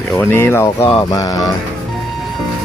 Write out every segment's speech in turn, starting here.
เดี๋ยววันนี้เราก็มา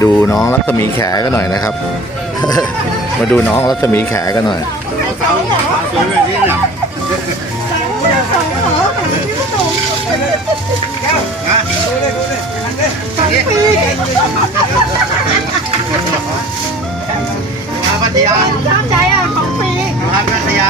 ดูน้องรัศมีแขกันหน่อยนะครับ มาดูน้องรัศมีแขกันหน่อย มาพัทยาตั้งใจอะของฟรีมาพัทยา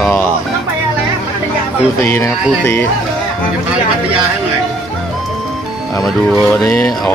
ก็ต้องไปอะไรอะพัทยาผู้ซีนะครับผู้ซีจะพาไปพัทยาให้หน่อย เอามาดูวันนี้ อ๋อ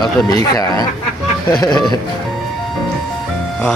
รัศมีแขอ่า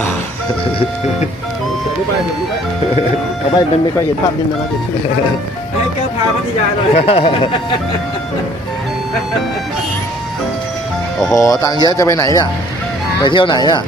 เอาไปมันไม่ค่อยเห็นภาพนิดนะนะเดี๋ยวให้แก้วพาพัทยาหน่อย โอ้โห ตังค์เยอะจะไปไหนเนี่ย ไปเที่ยวไหนเนี่ย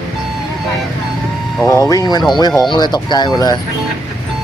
โอ้โห วิ่งเป็นหงไปหงเลยตกใจหมดเลย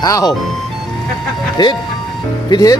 อ้าวทิศพี่ทิศ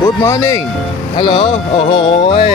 Good morning ฮัลโหล โอ้โหย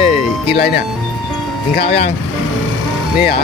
กินอะไรเนี่ย กินข้าวยัง นี่เหรอ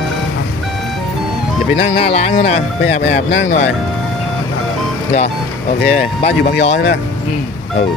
อย่าไปนั่งหน้าร้านเขานะ ไปแอบแอบนั่งหน่อยเหรอ โอเค บ้านอยู่บางยอใช่ไหมเออ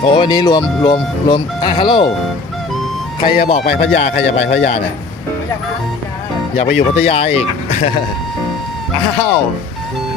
โอ้วันนี้รวมรวมรวม อะฮัลโหล ใครจะบอกไปพัทยา ใครจะไปพัทยาเนี่ย อยากไปอยู่พัทยาอีก อ้าว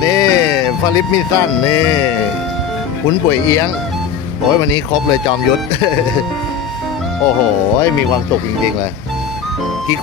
นี่ฟาลิปมิสันนี่ คุณป่วยเอียงโอ้ยวันนี้ครบเลยจอมยุทธ โอ้โห มีความสุขจริงๆเลย กี่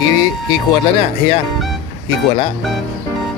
กี่กี่ขวดแล้วเนี่ยเฮีย กี่ขวดแล้ว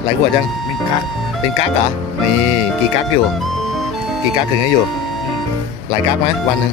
หลายขวดยังมีคักเป็นกั๊กเหรอ นี่ กี่กั๊กอยู่ กี่กั๊กถึงให้อยู่ หลายกั๊กไหมวันหนึ่ง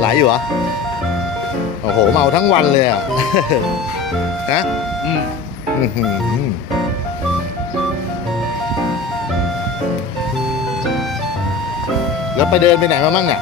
หลายอยู่เหรอ โอ้โห เมาทั้งวันเลยอะ ฮะ อืม แล้วไปเดินไปไหนมามั่งเนี่ย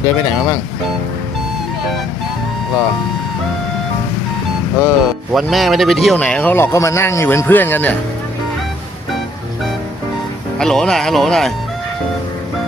เดินไปไหนมามั่งเหรอเออ วันแม่ไม่ได้ไปเที่ยวไหนเขาหรอกก็มานั่งอยู่เป็นเพื่อนกันเนี่ยฮัลโหลหน่อยฮัลโหลหน่อย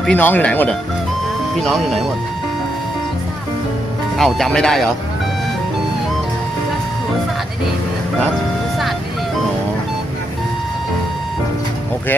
พี่น้องอยู่ไหนหมดอะพี่น้องอยู่ไหนหมดเอ้าจำไม่ได้เหรอหนูสาดไม่ดีฮะหนูสาดไม่ดีอ๋อโอเค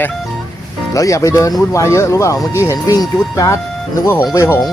แล้วอย่าไปเดินวุ่นวายเยอะรู้เปล่าเมื่อกี้เห็นวิ่งจุดจัดนึกว่าหงไปหง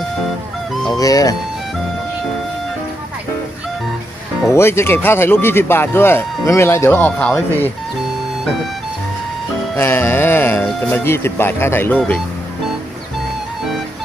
โอเคโอ้ยจะเก็บค่าถ่ายรูป20 บาทด้วย ไม่เป็นไรเดี๋ยวออกข่าวให้ฟรีแหมจะมา 20 บาทค่าถ่ายรูปอีก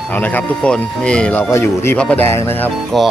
เอานะครับ ทุกคนนี่เราก็อยู่ที่พระประแดงนะครับ ก็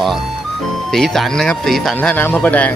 สีสันนะครับ สีสันท่าน้ำพระประแดง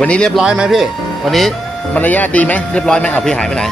วันนี้เรียบร้อยไหมพี่ วันนี้มารยาทดีไหมเรียบร้อยไหมเอาพี่หายไปไหน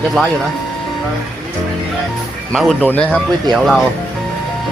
เรียบร้อยอยู่นะ มาอุดหนุนนะครับก๋วยเตี๋ยวเรา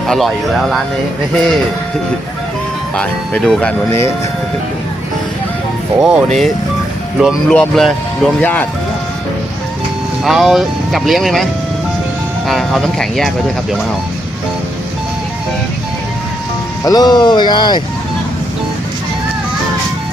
อร่อยอยู่แล้วร้านนี้นี่ไปไปดูกันวันนี้ โอ้วันนี้รวมรวมเลย รวมญาติ เอากับเลี้ยงเลยไหมอ่าเอาน้ำแข็งแยกไปด้วยครับ เดี๋ยวมาเอาฮัลโหลเป็นไง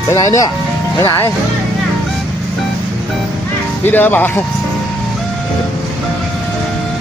ไปไหนเนี่ยไปไหนพี่เดิมเหรอ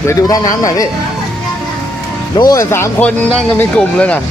เดี๋ยวดูท่าน้ำหน่อยพี่นู้นสามคนนั่งกันเป็นกลุ่มเลยนะ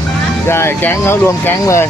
ใช่แก๊งเขารวมแก๊งเลย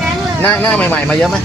แก๊งเลยหน้าหน้าใหม่ๆมาเยอะไหม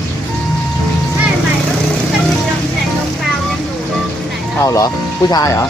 ใช่ใหม่ก็มีเป็นยำแสงตรงกลางยังอยู่เลยไหนนะเอาเหรอ ผู้ชายเหรอ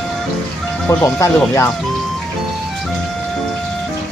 คนผมสั้นหรือผมยาว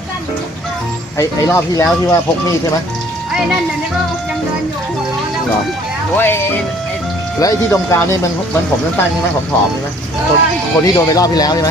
สั้นตรงกลางไอไอรอบที่แล้วที่ว่าพกมีดใช่ไหมไอ้นั่นน่ะนี่ก็ยังเดินอยู่หัวร้อนแล้วเหรอหัวแล้วโอ้ย แล้วไอที่ตรงกลางนี่มันมันผมสั้นๆใช่ไหมผมผอมใช่ไหมคนคนที่โดนไปรอบที่แล้วใช่ไหม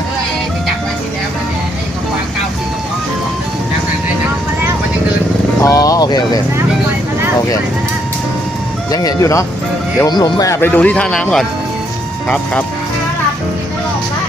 ที่จักมาที่แล้วเนี่ยไอ้กระวางเก้าสิบกระป๋องกระป๋องนึงน้ำหนักไอ้อนั่นอกมาแล้วมันยังเดินอ๋อโอเคโอเคแล้วปล่อยมาแล้วโอเคปล่อยมาแล้วยังเห็นอยู่เนาะเดี๋ยวผมผมแอบไปดูที่ท่าน้ำก่อน ครับครับหลับมีตลกละ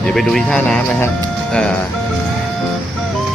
เดี๋ยวไปดูที่ท่าน้ำนะฮะเอ่อ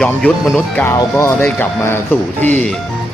ยอมยุทธมนุษย์กาวก็ได้กลับมาสู่ที่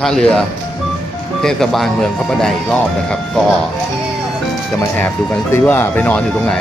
ท่าเรือ เทศบาลเมืองพระประแดงอีกรอบนะครับ ก็จะมาแอบดูกันซิว่าไปนอนอยู่ตรงไหน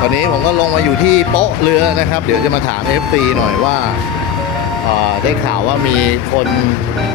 ตอนนี้ผมก็ลงมาอยู่ที่โป๊ะเรือนะครับ เดี๋ยวจะมาถาม FC หน่อยว่าได้ข่าวว่ามีคน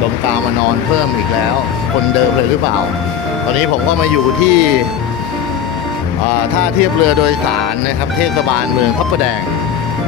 ดมกาวมานอนเพิ่มอีกแล้ว คนเดิมเลยหรือเปล่า ตอนนี้ผมก็มาอยู่ที่ท่าเทียบเรือโดยสารนะครับ เทศบาลเมืองพระประแดง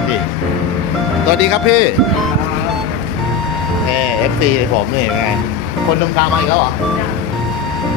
นี่สวัสดีครับพี่ ฟซีผมนี่เป็นไง คนดมกาวมาอีกแล้วเหรอ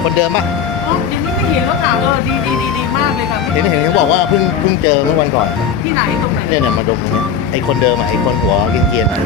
คนเดิมปะอ๋ออย่างนี้ไม่เห็นแล้วค่ะ เออ ดีดีดีดีมากเลยค่ะเห็นเห็นเขาบอกว่าเพิ่งเพิ่งเจอเมื่อวันก่อน ที่ไหนตรงไหนเนี่ยเนี่ยมาดมตรงเนี้ยไอคนเดิมอะไอคนหัวเกรียนๆอะ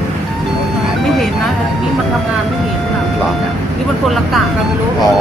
ไม่เห็นนะ นี่มันทำงานไม่เห็นค่ะหรอนี่มันคนละกะกันไม่รู้ อ๋อ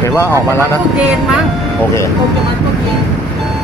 เห็นว่าออกมาแล้วนะพวกเจนมั้ง โอเคคงจะมันพวกเจน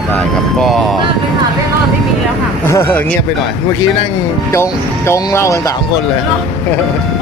ได้ครับก็เลิกไปค่ะเล่นรอดไม่มีแล้วค่ะ เงียบไปหน่อย เมื่อกี้นั่งจงจงเล่ากันสามคนเลยเหรอ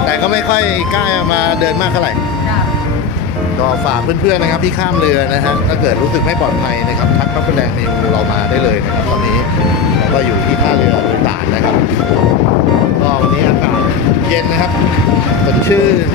แต่ก็ไม่ค่อยกล้ามาเดินมากเท่าไหร่จ้ะก็ฝากเพื่อนๆนะครับที่ข้ามเรือนะฮะถ้าเกิดรู้สึกไม่ปลอดภัยนะครับทักพระประแดงนิวเรามาได้เลยนะครับตอนนี้เราก็อยู่ที่ท่าเรือโดยสารนะครับก็วันนี้อากาศเย็นนะครับสดชื่น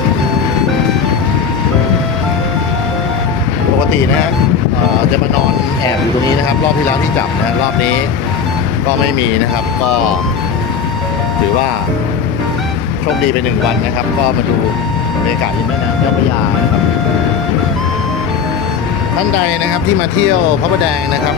ปกตินะฮะเอ่อจะมานอนแอบอยู่ตรงนี้นะครับ รอบที่แล้วที่จับนะฮะรอบนี้ ก็ไม่มีนะครับ ก็ถือว่าโชคดีไปหนึ่งวันนะครับ ก็มาดูบรรยากาศริมแม่น้ำเจ้าพระยานะครับท่านใดนะครับที่มาเที่ยวพระประแดงนะครับ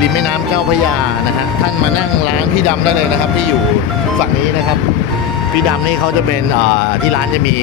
ริมแม่น้ำเจ้าพระยานะฮะท่านมานั่งร้านพี่ดำได้เลยนะครับ ที่อยู่ฝั่งนี้นะครับ พี่ดำนี่เขาจะเป็นที่ร้านจะมี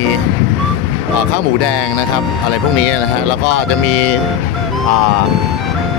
ข้าวหมูแดงนะครับ อะไรพวกนี้นะฮะแล้วก็จะมี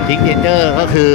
ทิกเนเจอร์ก็คือ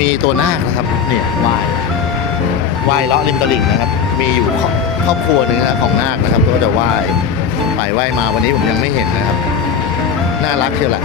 มีตัวนาคนะครับเนี่ยว่ายว่ายเลาะริมตลิ่งนะครับ มีอยู่ครอบครอบครัวหนึ่งนะของนาคนะครับ ก็จะว่ายไปว่ายมาวันนี้ผมยังไม่เห็นนะครับ น่ารักเชียวแหละ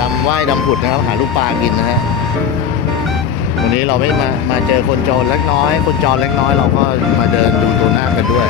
ดำว่ายดำผุดนะครับหาลูกปลากินนะฮะวันนี้เราไม่มามาเจอคนจรเล็กน้อย คนจรเล็กน้อยเราก็มาเดินดูตัวหน้ากันด้วย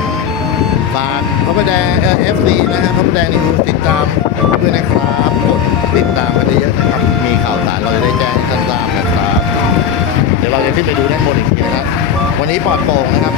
ฝากพระประแดงเอฟซีนะฮะพระประแดงนี่ติดตามด้วยนะครับกดติดตามกันเยอะๆนะครับมี ขึ้นไปดูด้านบนอีกทีนะครับ วันนี้ปลอดโปร่งนะครับ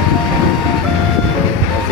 โอเค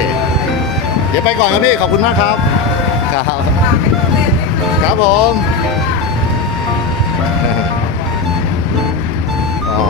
เดี๋ยวไปก่อนครับพี่ ขอบคุณมากครับ ครับ ครับผมก็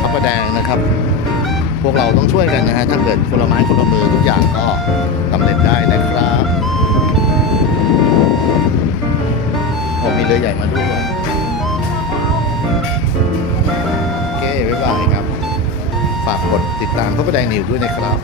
พระประแดงนะครับ พวกเราต้องช่วยกันนะฮะ ถ้าเกิดคนละไม้คนละมือทุกอย่างก็สำเร็จได้นะครับผมมีเรือใหญ่มาด้วย ฝากกดติดตามพระประแดงนิวด้วยนะครับ